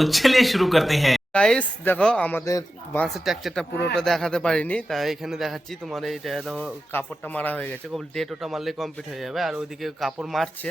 তো চলে শুরু করতে হ্যাঁ। গাইস দেখো, আমাদের বাঁশের ট্যাকচারটা পুরোটা দেখাতে পারিনি, তাই এখানে দেখাচ্ছি, তোমার এইটা, দেখো, কাপড়টা মারা হয়ে গেছে ডেট ওটা মারলে কমপ্লিট হয়ে যাবে, আর ওইদিকে কাপড় মারছে,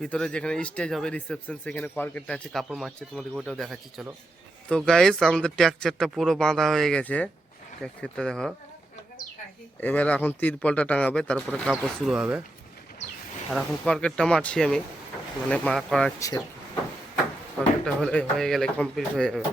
ভিতরে যেখানে স্টেজ হবে রিসেপশন সেখানে কর্কেটটা আছে, কাপড় মারছে, তোমাদেরকে ওটাও দেখাচ্ছি, চলো। তো গাইস আমাদের ট্যাকচারটা পুরো বাঁধা হয়ে গেছে ট্যাকচারটা দেখো। এবার এখন তিরপলটা টাঙাবে, তারপরে কাপড় শুরু হবে। আর এখন কর্কেটটা মারছি আমি মানে মারা করাচ্ছে কর্কেটটা হলে হয়ে গেলে কমপ্লিট হয়ে যাবে।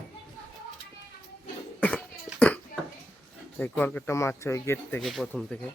এই কর্কেটটা মারছে ওই গেট থেকে, প্রথম থেকে।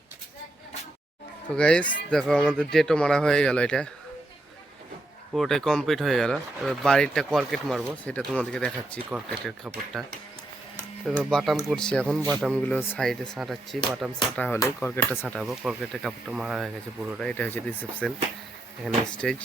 তো গাইস দেখো আমাদের ডেটও মারা হয়ে গেল এটা। পুরোটাই কমপ্লিট হয়ে গেল। বাড়িরটা কর্কেট মারবো, সেটা তোমাদেরকে দেখাচ্ছি কর্কেটের কাপড়টা। তো বাটাম করছি এখন। বাটামগুলো সাইডে সাঁটাচ্ছি। বাটাম সাঁটা হলে কর্কেটটা সাঁটাবো। কর্কেটের কাপড়টা মারা হয়ে গেছে পুরোটা। এটা হচ্ছে রিসেপশন এখানে স্টেজ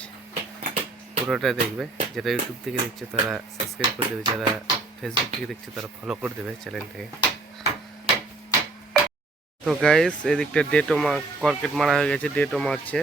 পুরোটা দেখবে। যেটা ইউটিউব থেকে দেখছে তারা সাবস্ক্রাইব করে দেবে। যারা ফেসবুক থেকে দেখছে তারা ফলো করে দেবে চ্যানেলটাকে তো গাইস এদিকটা ডেটও মা কর্কেট মারা হয়ে গেছে ডেটও মারছে।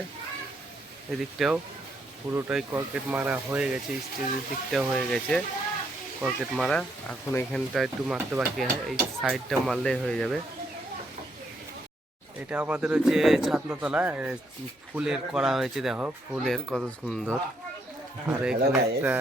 এদিকটাও পুরোটাই কর্কেট মারা হয়ে গেছে স্টেজের দিকটাও হয়ে গেছে। কর্কেট মারা এখন এখানটা একটু মারতে বাকি হয় এই সাইডটা মারলেই হয়ে যাবে। এটা আমাদের হচ্ছে ছাতনাতলা এ, ফুলের করা হয়েছে দেখো ফুলের কত সুন্দর। আর এখানে একটা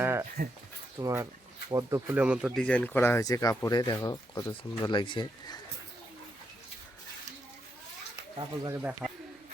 তোমার পদ্ম ফুলের মতো ডিজাইন করা হয়েছে কাপড়ে দেখো কত সুন্দর লাগছে।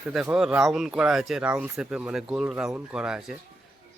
তো দেখো রাউন্ড করা আছে রাউন্ড শেপে মানে গোল রাউন্ড করা আছে।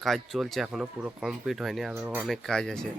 কাজ চলছে এখনও পুরো কমপ্লিট হয়নি আরও অনেক কাজ আছে।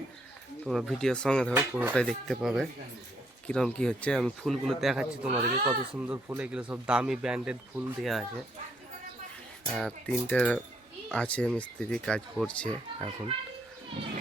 তোমরা ভিডিওর সঙ্গে দেখো পুরোটাই দেখতে পাবে। কিরম কি হচ্ছে আমি ফুলগুলো দেখাচ্ছি তোমাদেরকে কত সুন্দর ফুল এগুলো সব দামি ব্র্যান্ডেড ফুল দেওয়া আছে। আর তিনটে আছে, মিস্ত্রি কাজ করছে এখন।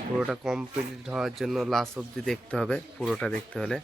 পুরোটা কমপ্লিট হওয়ার জন্য লাস্ট অবধি দেখতে হবে, পুরোটা দেখতে হলে।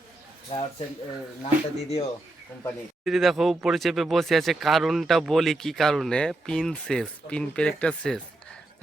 কোম্পানি দেখো, উপরে চেপে বসে আছে, কারণটা বলি কি কারণে? পিন শেষ পিন পেরেকটা শেষ।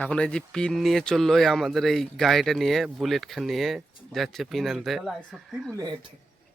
এখন এই যে পিন নিয়ে চলল আমাদের এই গাড়িটা নিয়ে বুলেট খান নিয়ে যাচ্ছে পিন আনতে। সত্যি বুলেট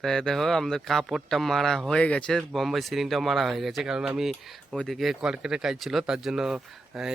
তাই দেখো, আমাদের কাপড়টা মারা হয়ে গেছে, বম্বাই সিলিংটা মারা হয়ে গেছে, কারণ আমি ওইদিকে কলকেটের কাজ ছিল, তার জন্য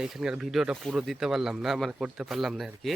এখানকার ভিডিওটা পুরো দিতে পারলাম না মানে করতে পারলাম না আর কি।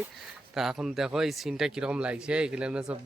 তা এখন দেখো, এই সিনটা কীরকম লাগছে, এখানে সব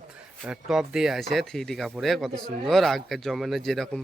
টপ দিয়ে আছে থ্রি ডি কাপড়ে, কত সুন্দর আগের জমানো যেরকম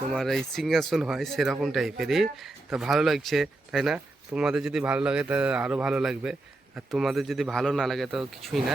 তোমার এই সিংহাসন হয়, সেরকম টাইপেরই। তা ভালো লাগছে, তাই না? তোমাদের যদি ভালো লাগে, তা আরও ভালো লাগবে, আর তোমাদের যদি ভালো না লাগে, তো কিছুই না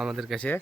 আমাদের কাছে।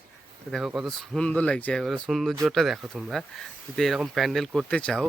তো দেখো কত সুন্দর লাগছে এবারে সৌন্দর্যটা দেখো তোমরা। যদি এরকম প্যান্ডেল করতে চাও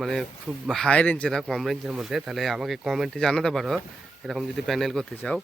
মানে খুব হাই রেঞ্জে না, কম রেঞ্জের মধ্যে, তাহলে আমাকে কমেন্টে জানাতে পারো, এরকম যদি প্যান্ডেল করতে চাও।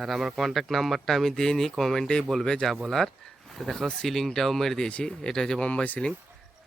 আর আমার কন্ট্যাক্ট নাম্বারটা আমি দিইনি কমেন্টেই বলবে যা বলার। তো দেখো সিলিংটাও মেরে দিয়েছি, এটা হচ্ছে বোম্বাই সিলিং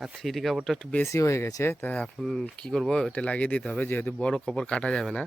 আর থ্রি কাপড়টা একটু বেশি হয়ে গেছে, তা এখন কি করব, এটা লাগিয়ে দিতে হবে, যেহেতু বড় কাপড় কাটা যাবে না।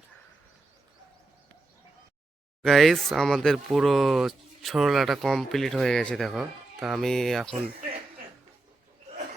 গাইস আমাদের পুরো ছোড়লাটা কমপ্লিট হয়ে গেছে, দেখো। তা আমি এখন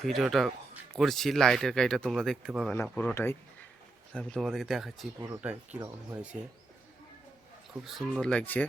ভিডিওটা করছি লাইটের কাজটা তোমরা দেখতে পাবে না পুরোটাই। আমি তোমাদেরকে দেখাচ্ছি পুরোটাই কীরকম হয়েছে। খুব সুন্দর লাগছে।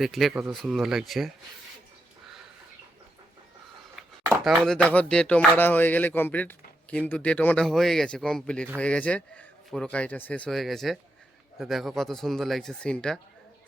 দেখলে কত সুন্দর লাগছে। তা আমাদের দেখো ডেটও মারা হয়ে গেলে কমপ্লিট কিন্তু ডেটও মারা হয়ে গেছে কমপ্লিট হয়ে গেছে। পুরো কাজটা শেষ হয়ে গেছে। তো দেখো কত সুন্দর লাগছে সিনটা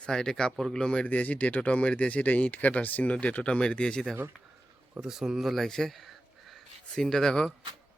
সাইডে কাপড়গুলো মেরে দিয়েছি ডেটোটাও মেরে দিয়েছি, এটা ইট কাটার চিহ্ন ডেটোটা মেরে দিয়েছি, দেখো। কত সুন্দর লাগছে। সিনটা দেখো,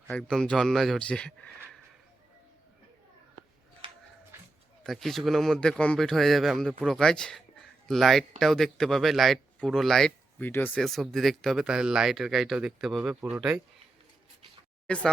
একদম ঝর্ণা ঝরছে। তা কিছুক্ষণের মধ্যে কমপ্লিট হয়ে যাবে আমাদের পুরো কাজ। লাইটটাও দেখতে পাবে লাইট পুরো লাইট ভিডিও শেষ অবধি দেখতে হবে, তাহলে লাইটের কাজটাও দেখতে পাবে পুরোটাই।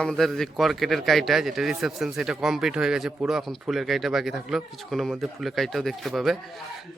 আমাদের যে কর্কেটের কাজটা যেটা রিসেপশন সেটা কমপ্লিট হয়ে গেছে পুরো। এখন ফুলের কাজটা বাকি থাকল, কিছুক্ষণের মধ্যে ফুলের কাজটাও দেখতে পাবে।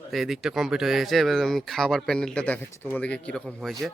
তো এই দিকটা কমপ্লিট হয়ে গেছে। এবার আমি খাবার প্যান্ডেলটা দেখাচ্ছি তোমাদেরকে কীরকম হয়েছে।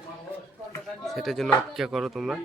সেটার জন্য অপেক্ষা করো তোমরা।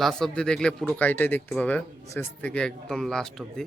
লাস্ট অবধি দেখলে পুরো কাজটাই দেখতে পাবে। শেষ থেকে একদম লাস্ট অবধি।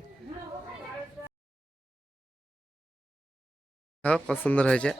কত সুন্দর হয়েছে।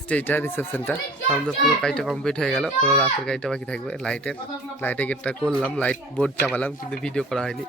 স্টেজটা রিসেপশনটা আমাদের পুরো কাজটা কমপ্লিট হয়ে গেল। পুরো রাতের কাজটা বাকি থাকবে। লাইটের লাইটের গেটটা করলাম। লাইট বোর্ড চাপালাম, কিন্তু ভিডিও করা হয়নি।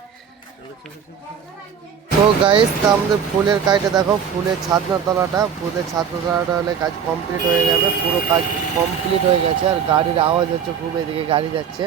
তো গাইস তা আমাদের ফুলের কাজটা দেখো। ফুলের ছাদনা তলাটা। ফুলের ছাদনা তলাটা হলে কাজ কমপ্লিট হয়ে যাবে। পুরো কাজ কমপ্লিট হয়ে গেছে। আর গাড়ির আওয়াজ হচ্ছে খুব এদিকে গাড়ি যাচ্ছে।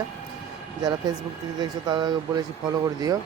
যারা ফেসবুক থেকে দেখছ, তারা বলেছি ফলো করে দিও।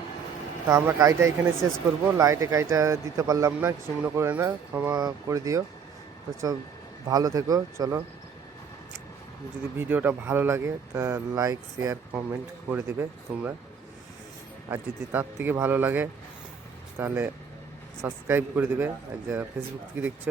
তো আমরা কাজটা এখানে শেষ করব। লাইটে কাজটা দিতে পারলাম না, কিছু মনে করে না, ক্ষমা করে দিও। তো চল। ভালো থেকো, চলো। যদি ভিডিওটা ভালো লাগে, তা লাইক শেয়ার কমেন্ট করে দেবে তোমরা। আর যদি তার থেকে ভালো লাগে, তাহলে সাবস্ক্রাইব করে দেবে। আর যারা ফেসবুক থেকে দেখছ,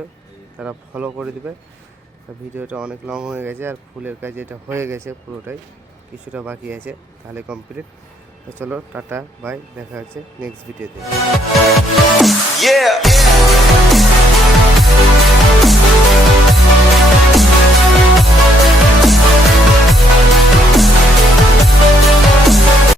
তারা ফলো করে দেবে। ভিডিওটা অনেক লং হয়ে গেছে, আর ফুলের কাজ এটা হয়ে গেছে পুরোটাই, কিছুটা বাকি আছে, তাহলে কমপ্লিট চলো, টাটা বাই দেখা হচ্ছে নেক্সট ভিডিওতে.